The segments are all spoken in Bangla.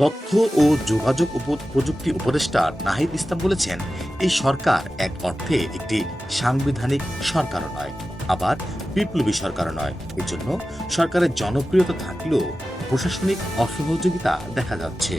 তথ্য ও যোগাযোগ প্রযুক্তি উপদেষ্টা নাহিদ ইসলাম বলেছেন, এই সরকার এক অর্থে একটি সাংবিধানিক সরকারও নয়, আবার বিপ্লবী সরকারও নয়। এজন্য সরকারের জনপ্রিয়তা থাকলেও প্রশাসনিক অসহযোগিতা দেখা যাচ্ছে।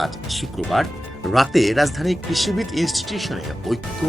আজ শুক্রবার রাতে রাজধানীর কৃষিবিদ ইনস্টিটিউশনে ঐক্য,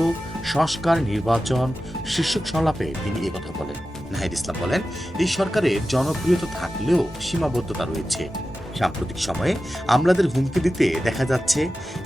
সংস্কার, নির্বাচন, শীর্ষক সংলাপে তিনি একথা বলেন। নাহিদ ইসলাম বলেন, এই সরকারের জনপ্রিয়তা থাকলেও সীমাবদ্ধতা রয়েছে। সাম্প্রতিক সময়ে আমলাদের হুমকি দিতে দেখা যাচ্ছে,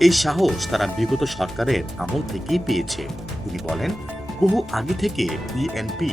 এই সাহস তারা বিগত সরকারের আমল থেকেই পেয়েছে। তিনি বলেন, বহু আগে থেকে বিএনপি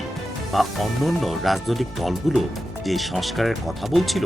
বা অন্যান্য রাজনৈতিক দলগুলো যে সংস্কারের কথা বলছিল,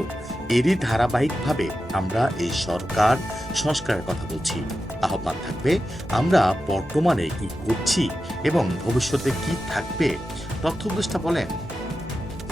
এরই ধারাবাহিকভাবে আমরা এই সরকার সংস্কারের কথা বলছি। আহ্বান থাকবে, আমরা বর্তমানে কি করছি এবং ভবিষ্যতে কি থাকবে? তথ্য উপদেষ্টা বলেন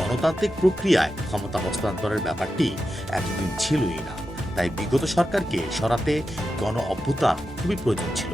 গণতান্ত্রিক প্রক্রিয়ায় ক্ষমতা হস্তান্তরের ব্যাপারটি এতদিন ছিলই না। তাই বিগত সরকারকে সরাতে গণ অভ্যুত্থান খুবই প্রয়োজন ছিল।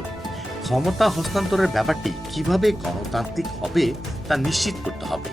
ক্ষমতা হস্তান্তরের ব্যাপারটি কীভাবে গণতান্ত্রিক হবে তা নিশ্চিত করতে হবে।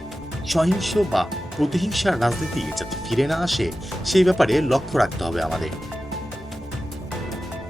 সহিংস বা প্রতিহিংসার রাজনীতি যাতে ফিরে না আসে, সেই ব্যাপারে লক্ষ্য রাখতে হবে আমাদের।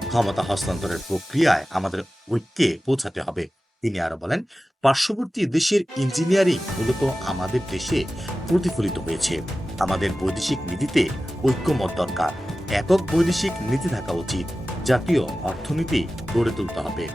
ক্ষমতা হস্তান্তরের প্রক্রিয়ায় আমাদের ঐক্যে পৌঁছাতে হবে। তিনি আরও বলেন, পার্শ্ববর্তী দেশের ইঞ্জিনিয়ারিং মূলত আমাদের দেশে প্রতিফলিত হয়েছে। আমাদের বৈদেশিক নীতিতে ঐক্যমত দরকার। একক বৈদেশিক নীতি থাকা উচিত। জাতীয় অর্থনীতি গড়ে তুলতে হবে।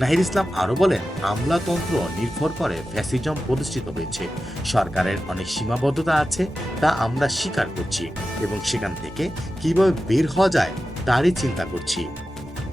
নাহির ইসলাম আরও বলেন, আমলাতন্ত্র নির্ভর করে ফ্যাসিজম প্রতিষ্ঠিত হয়েছে। সরকারের অনেক সীমাবদ্ধতা আছে, তা আমরা স্বীকার করছি এবং সেখান থেকে কীভাবে বের হওয়া যায় তারই চিন্তা করছি।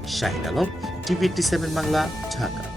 Shahin Alam, TV seven Bangla, Dhaka.